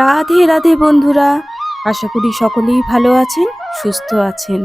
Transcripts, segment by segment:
রাধে রাধে বন্ধুরা। আশা করি সকলেই ভালো আছেন, সুস্থ আছেন।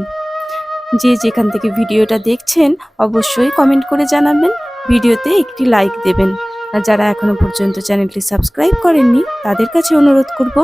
যে যেখান থেকে ভিডিওটা দেখছেন, অবশ্যই কমেন্ট করে জানাবেন, ভিডিওতে একটি লাইক দেবেন। আর যারা এখনও পর্যন্ত চ্যানেলটি সাবস্ক্রাইব করেননি, তাদের কাছে অনুরোধ করব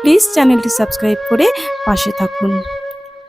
প্লিজ চ্যানেলটি সাবস্ক্রাইব করে পাশে থাকুন।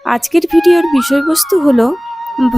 আজকের ভিডিওর বিষয়বস্তু হলো,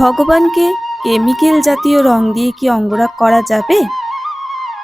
ভগবানকে কেমিক্যাল জাতীয় রং দিয়ে কি অঙ্গরাগ করা যাবে?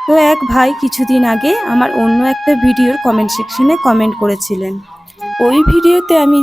তো এক ভাই কিছুদিন আগে আমার অন্য একটা ভিডিওর কমেন্ট সেকশনে কমেন্ট করেছিলেন। ওই ভিডিওতে আমি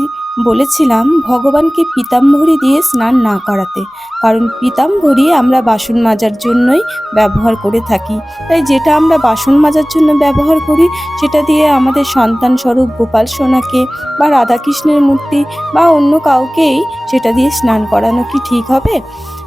বলেছিলাম, ভগবানকে পিতাম্বরী দিয়ে স্নান না করাতে, কারণ পিতাম্বরী আমরা বাসন মাজার জন্যই ব্যবহার করে থাকি। তাই যেটা আমরা বাসন মাজার জন্য ব্যবহার করি, সেটা দিয়ে আমাদের সন্তান স্বরূপ গোপাল সোনাকে বা রাধাকৃষ্ণের মূর্তি বা অন্য কাউকেই সেটা দিয়ে স্নান করানো কি ঠিক হবে?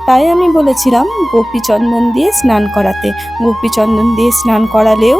তাই আমি বলেছিলাম, গোপীচন্দন দিয়ে স্নান করাতে। গোপীচন্দন দিয়ে স্নান করালেও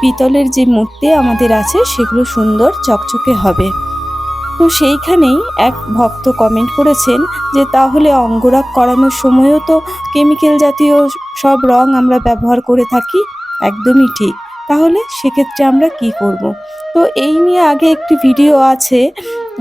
পিতলের যে মূর্তি আমাদের আছে, সেগুলো সুন্দর চকচকে হবে। তো সেইখানেই এক ভক্ত কমেন্ট করেছেন যে, তাহলে অঙ্গরাগ করানোর সময়ও তো কেমিক্যাল জাতীয় সব রং আমরা ব্যবহার করে থাকি? একদমই ঠিক। তাহলে সেক্ষেত্রে আমরা কি করব। তো এই নিয়ে আগে একটি ভিডিও আছে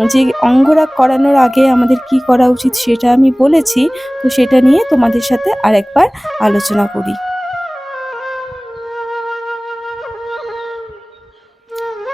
যে অঙ্গরাগ করানোর আগে আমাদের কি করা উচিত সেটা আমি বলেছি, তো সেটা নিয়ে তোমাদের সাথে আরেকবার আলোচনা করি।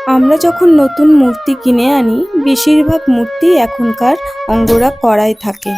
আমরা যখন নতুন মূর্তি কিনে আনি, বেশিরভাগ মূর্তি এখনকার অঙ্গরাগ করাই থাকে।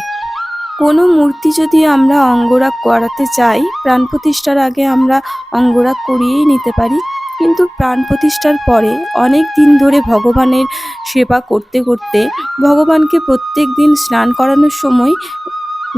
কোনো মূর্তি যদি আমরা অঙ্গরাগ করাতে চাই, প্রাণ প্রতিষ্ঠার আগে আমরা অঙ্গরাগ করিয়েই নিতে পারি। কিন্তু প্রাণ প্রতিষ্ঠার পরে অনেক দিন ধরে ভগবানের সেবা করতে করতে ভগবানকে প্রত্যেক দিন স্নান করানোর সময়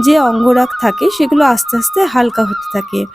যে অঙ্গরাগ থাকে সেগুলো আস্তে আস্তে হালকা হতে থাকে।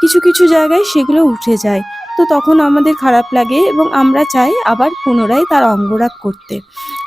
কিছু কিছু জায়গায় সেগুলো উঠে যায়। তো তখন আমাদের খারাপ লাগে এবং আমরা চাই আবার পুনরায় তার অঙ্গরাগ করতে।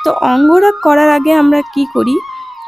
তো অঙ্গরাগ করার আগে আমরা কি করি?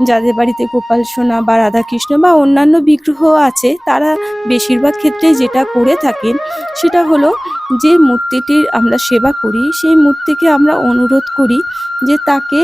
যাদের বাড়িতে গোপাল সোনা বা রাধাকৃষ্ণ বা অন্যান্য বিগ্রহ আছে, তারা বেশিরভাগ ক্ষেত্রে যেটা করে থাকেন, সেটা হলো যে মূর্তিটির আমরা সেবা করি, সেই মূর্তিকে আমরা অনুরোধ করি যে তাকে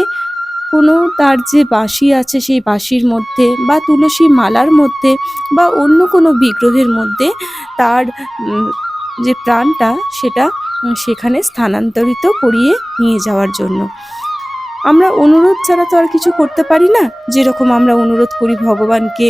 কোনো তার যে বাঁশি আছে সেই বাঁশির মধ্যে বা তুলসী মালার মধ্যে বা অন্য কোনো বিগ্রহের মধ্যে তার যে প্রাণটা সেটা সেখানে স্থানান্তরিত করিয়ে নিয়ে যাওয়ার জন্য। আমরা অনুরোধ ছাড়া তো আর কিছু করতে পারি না? যেরকম আমরা অনুরোধ করি ভগবানকে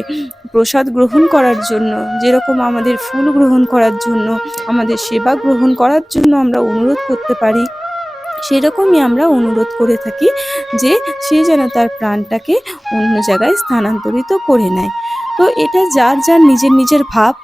প্রসাদ গ্রহণ করার জন্য, যেরকম আমাদের ফুল গ্রহণ করার জন্য, আমাদের সেবা গ্রহণ করার জন্য আমরা অনুরোধ করতে পারি, সেরকমই আমরা অনুরোধ করে থাকি যে সে যেন তার প্রাণটাকে অন্য জায়গায় স্থানান্তরিত করে নেয়। তো এটা যার যার নিজের নিজের ভাব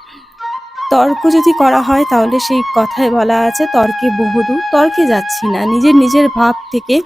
তর্ক যদি করা হয়, তাহলে সেই কথায় বলা আছে, তর্কে বহুদূর, তর্কে যাচ্ছি না। নিজের নিজের ভাব থেকে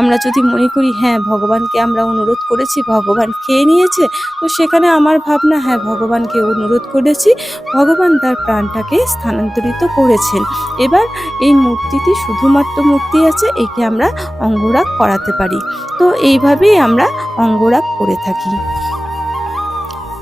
আমরা যদি মনে করি হ্যাঁ ভগবানকে আমরা অনুরোধ করেছি, ভগবান খেয়ে নিয়েছে, তো সেখানে আমার ভাবনা হ্যাঁ ভগবানকে অনুরোধ করেছি, ভগবান তার প্রাণটাকে স্থানান্তরিত করেছেন। এবার এই মূর্তিটি শুধুমাত্র মূর্তি আছে, একে আমরা অঙ্গরাগ করাতে পারি। তো এইভাবেই আমরা অঙ্গরাগ করে থাকি।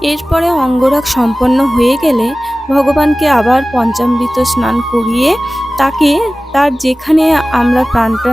এরপরে অঙ্গরাগ সম্পন্ন হয়ে গেলে ভগবানকে আবার পঞ্চামৃত স্নান করিয়ে তাকে তার যেখানে আমরা প্রাণটা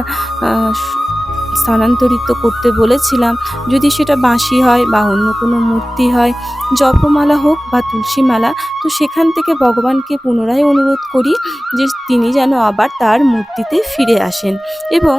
স্থানান্তরিত করতে বলেছিলাম। যদি সেটা বাঁশি হয় বা অন্য কোনো মূর্তি হয়, জপমালা হোক বা তুলসী মালা তো সেখান থেকে ভগবানকে পুনরায় অনুরোধ করি যে তিনি যেন আবার তার মূর্তিতে ফিরে আসেন এবং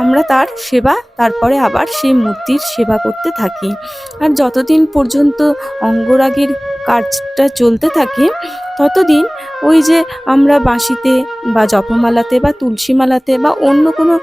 আমরা তার সেবা, তারপরে আবার সেই মূর্তির সেবা করতে থাকি। আর যতদিন পর্যন্ত অঙ্গরাগের কাজটা চলতে থাকে, ততদিন ওই যে আমরা বাঁশিতে বা জপমালাতে বা তুলসী মালাতে বা অন্য কোনো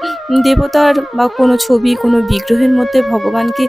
দেবতার বা কোনো ছবি, কোনো বিগ্রহের মধ্যে ভগবানকে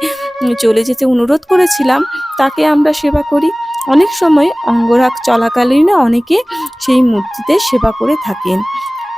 চলে যেতে অনুরোধ করেছিলাম, তাকে আমরা সেবা করি। অনেক সময় অঙ্গরাগ চলাকালীন অনেকে সেই মূর্তিতে সেবা করে থাকেন।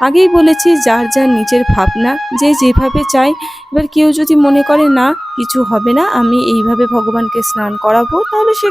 আগেই বলেছি, যার যার নিজের ভাবনা, যে যেভাবে চায়, এবার কেউ যদি মনে করে, না, কিছু হবে না, আমি এইভাবে ভগবানকে স্নান করাবো, তাহলে সে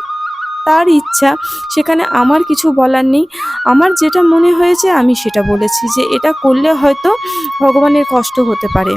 তার ইচ্ছা, সেখানে আমার কিছু বলার নেই। আমার যেটা মনে হয়েছে, আমি সেটা বলেছি যে, এটা করলে হয়তো ভগবানের কষ্ট হতে পারে।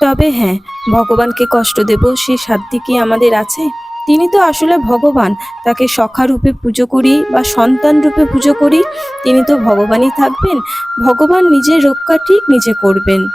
তবে হ্যাঁ ভগবানকে কষ্ট দেব, সে সাধ্য কি আমাদের আছে? তিনি তো আসলে ভগবান। তাকে সখা রূপে পুজো করি বা সন্তান রূপে পুজো করি, তিনি তো ভগবানই থাকবেন। ভগবান নিজের রক্ষা ঠিক নিজে করবেন।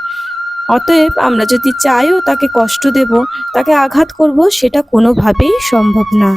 অতএব আমরা যদি চাইও তাকে কষ্ট দেব, তাকে আঘাত করব, সেটা কোনোভাবেই সম্ভব না।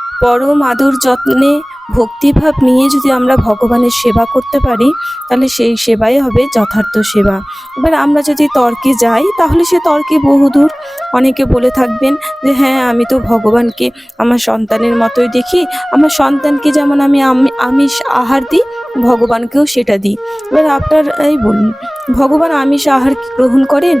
পরম আদর যত্নে ভক্তিভাব নিয়ে যদি আমরা ভগবানের সেবা করতে পারি, তাহলে সেই সেবাই হবে যথার্থ সেবা। এবার আমরা যদি তর্কে যাই, তাহলে সে তর্কে বহুদূর। অনেকে বলে থাকবেন যে হ্যাঁ আমি তো ভগবানকে, আমার সন্তানের মতোই দেখি। আমার সন্তানকে যেমন আমি আমি- আমিষ আহার দিই, ভগবানকেও সেটা দিই। এবার আপনার এই বলুন, ভগবান আমিষ আহার গ্রহণ করেন?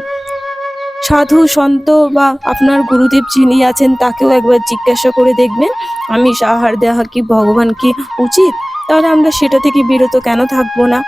সাধু, সন্ত বা আপনার গুরুদেব যিনি আছেন, তাকেও একবার জিজ্ঞাসা করে দেখবেন, আমি আহার দেওয়া কি, ভগবান কি উচিত? তাহলে আমরা সেটা থেকে বিরত কেন থাকব না?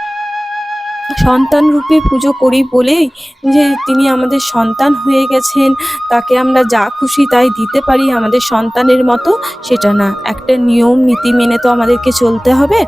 সন্তান রূপে পুজো করি বলেই যে তিনি আমাদের সন্তান হয়ে গেছেন, তাকে আমরা যা খুশি তাই দিতে পারি, আমাদের সন্তানের মতো সেটা না। একটা নিয়ম, নীতি মেনে তো আমাদেরকে চলতে হবে।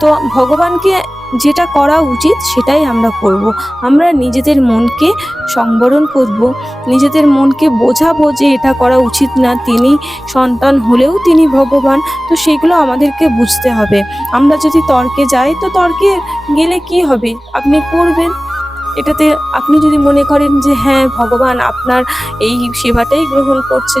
তো ভগবানকে যেটা করা উচিত সেটাই আমরা করব। আমরা নিজেদের মনকে সংবরণ করব। নিজেদের মনকে বোঝাবো যে এটা করা উচিত না, তিনি সন্তান হলেও তিনি ভগবান, তো সেগুলো আমাদেরকে বুঝতে হবে। আমরা যদি তর্কে যাই, তো তর্কে গেলে কি হবে? আপনি করবেন। এটাতে আপনি যদি মনে করেন যে হ্যাঁ ভগবান আপনার এই সেবাটাই গ্রহণ করছে,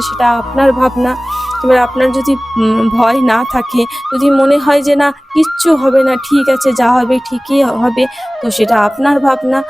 সেটা আপনার ভাবনা। এবার আপনার যদি ভয় না থাকে, যদি মনে হয় যে না, কিচ্ছু হবে না, ঠিক আছে, যা হবে ঠিকই হবে, তো সেটা আপনার ভাবনা।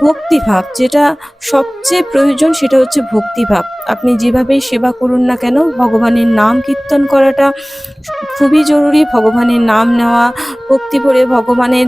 ভক্তিভাব, যেটা সবচেয়ে প্রয়োজন সেটা হচ্ছে ভক্তিভাব। আপনি যেভাবেই সেবা করুন না কেন, ভগবানের নাম কীর্তন করাটা খুবই জরুরি। ভগবানের নাম নেওয়া, ভক্তি ভরে ভগবানের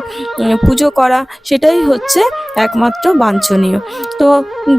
পুজো করা, সেটাই হচ্ছে একমাত্র বাঞ্ছনীয়। তো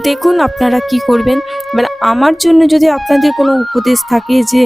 দেখুন আপনারা কি করবেন। এবার আমার জন্য যদি আপনাদের কোনো উপদেশ থাকে যে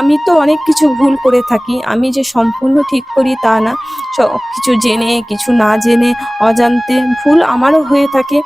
আমি তো অনেক কিছু ভুল করে থাকি, আমি যে সম্পূর্ণ ঠিক করি তা না সব কিছু জেনে, কিছু না জেনে, অজান্তে ভুল আমারও হয়ে থাকে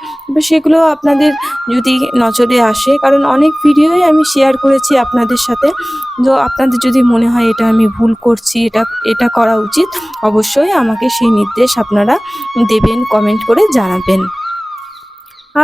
সেগুলো আপনাদের যদি নজরে আসে কারণ অনেক ভিডিওই আমি শেয়ার করেছি আপনাদের সাথে। তো আপনাদের যদি মনে হয় এটা আমি ভুল করছি, এটা এটা করা উচিত, অবশ্যই আমাকে সেই নির্দেশ আপনারা দেবেন কমেন্ট করে জানাবেন।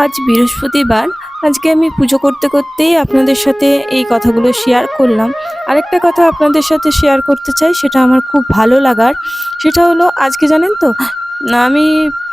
আজ বৃহস্পতিবার, আজকে আমি পুজো করতে করতেই আপনাদের সাথে এই কথাগুলো শেয়ার করলাম। আরেকটা কথা আপনাদের সাথে শেয়ার করতে চাই, সেটা আমার খুব ভালো লাগার, সেটা হলো আজকে জানেন তো, আমি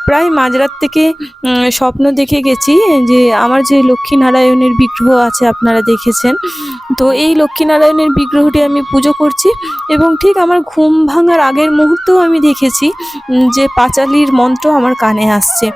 প্রায় মাঝরাত থেকে স্বপ্ন দেখে গেছি যে আমার যে লক্ষ্মীনারায়ণের বিগ্রহ আছে আপনারা দেখেছেন। তো এই লক্ষ্মীনারায়ণের বিগ্রহটি আমি পুজো করছি এবং ঠিক আমার ঘুম ভাঙার আগের মুহূর্তেও আমি দেখেছি যে পাঁচালির মন্ত্র আমার কানে আসছে।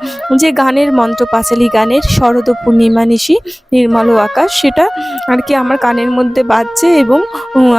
যে গানের মন্ত্র, পাঁচালি গানের শরদ পূর্ণিমা নিশি, নির্মল আকাশ, সেটা আর কি আমার কানের মধ্যে বাজছে এবং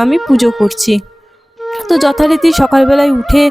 আমি পুজো করছি। তো যথারীতি সকালবেলায় উঠে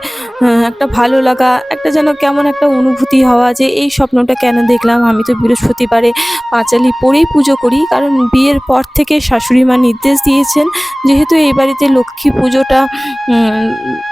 একটা ভালো লাগা, একটা যেন কেমন একটা অনুভূতি হওয়া যে এই স্বপ্নটা কেন দেখলাম। আমি তো বৃহস্পতিবারে পাঁচালি পরেই পুজো করি, কারণ বিয়ের পর থেকে শাশুড়ি মা নির্দেশ দিয়েছেন, যেহেতু এই বাড়িতে লক্ষ্মী পুজোটা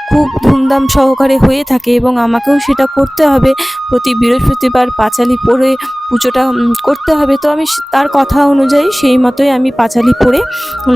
খুব ধুমধাম সহকারে হয়ে থাকে এবং আমাকেও সেটা করতে হবে। প্রতি বৃহস্পতিবার পাঁচালি পরে পুজোটা করতে হবে। তো আমি তার কথা অনুযায়ী সেই মতোই আমি পাঁচালি পরে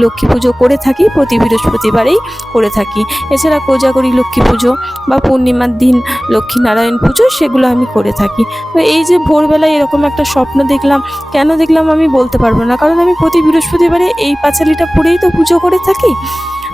লক্ষ্মী পুজো করে থাকি, প্রতি বৃহস্পতিবারেই করে থাকি। এছাড়া কোজাগরি লক্ষ্মী পুজো বা পূর্ণিমার দিন লক্ষ্মীনারায়ণ পুজো, সেগুলো আমি করে থাকি। তো এই যে ভোরবেলায় এরকম একটা স্বপ্ন দেখলাম, কেন দেখলাম আমি বলতে পারব না। কারণ আমি প্রতি বৃহস্পতিবারে এই পাঁচালিটা পরেই তো পুজো করে থাকি।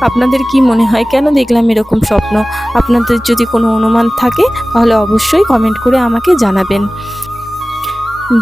আপনাদের কি মনে হয়? কেন দেখলাম এরকম স্বপ্ন? আপনাদের যদি কোনো অনুমান থাকে, তাহলে অবশ্যই কমেন্ট করে আমাকে জানাবেন।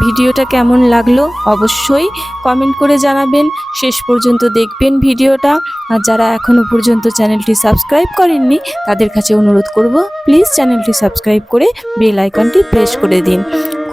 ভিডিওটা কেমন লাগল? অবশ্যই কমেন্ট করে জানাবেন। শেষ পর্যন্ত দেখবেন ভিডিওটা। আর যারা এখনও পর্যন্ত চ্যানেলটি সাবস্ক্রাইব করেননি, তাদের কাছে অনুরোধ করব প্লিজ চ্যানেলটি সাবস্ক্রাইব করে বেল আইকনটি প্রেস করে দিন।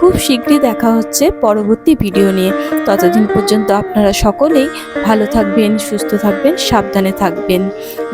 খুব শীঘ্রই দেখা হচ্ছে পরবর্তী ভিডিও নিয়ে ততদিন পর্যন্ত আপনারা সকলেই ভালো থাকবেন সুস্থ থাকবেন সাবধানে থাকবেন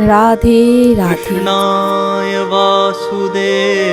রাধে রাধে कृष्णाय वासुदेवाय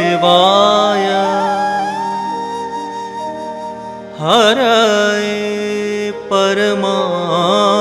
हरये परमात्मने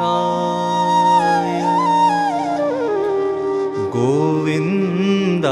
प्रणतक्लेशनाशाय गोविन्दाय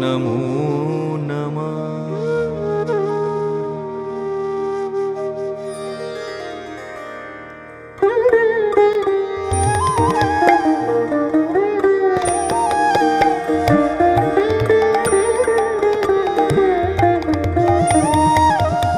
नमो नमः।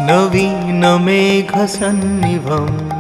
नवीनमेघसन्निभम्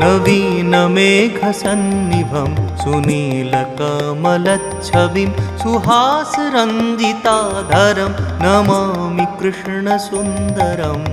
नवीनमेघसन्निभं सुनीलकमलच्छविं सुहासरञ्जिताधरं नमामि कृष्णसुन्दरम्।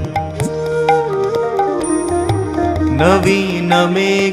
नवीनमेघसन्निभं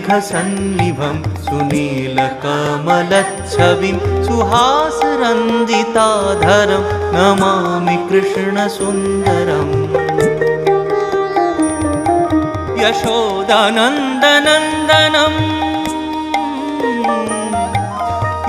सुनीलकमलच्छविं सुहासरञ्जिताधरं नमामि कृष्णसुन्दरम् यशोदानन्दनन्दनम्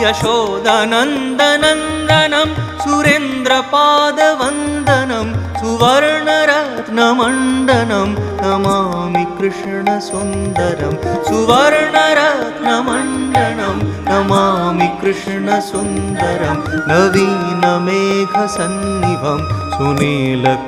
यशोदानन्दनन्दनं सुरेन्द्रपादवन्दनं सुवर्णरत्नमण्डनं नमामि कृष्णसुन्दरं सुवर्णरत्नमण्डनं नमामि कृष्णसुन्दरं नवीनमेघसन्निभं सुनीलकमलच्छविं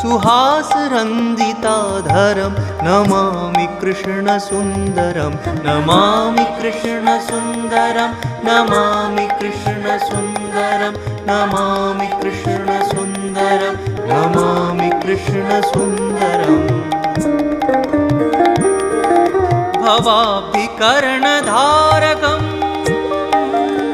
सुहासरञ्जिताधरं नमामि कृष्णसुन्दरं नमामि कृष्णसुन्दरं नमामि कृष्णसुन्दरं नमामि कृष्णसुन्दरं नमामि कृष्णसुन्दरम्। भवाभिकर्णधारकम्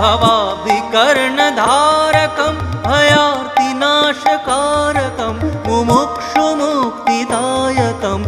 भवाभिकर्णधारकम् भयाति नाशकारकं मुमुक्षु मुक्तिदायकम्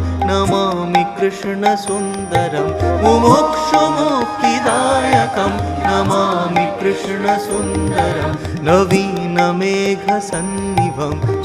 कृष्णसुन्दरं मुमुक्षुमुक्तिदायकं नमामि कृष्णसुन्दरं नवीनमेघसन्निभं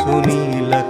सुनीलकमलच्छविं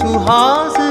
सुहासरञ्जिताधरं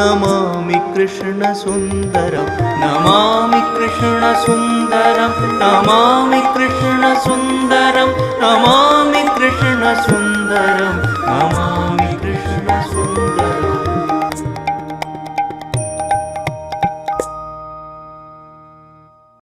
नमामि कृष्णसुन्दरं नमामि कृष्णसुन्दरं नमामि कृष्णसुन्दरं नमामि कृष्णसुन्दरम्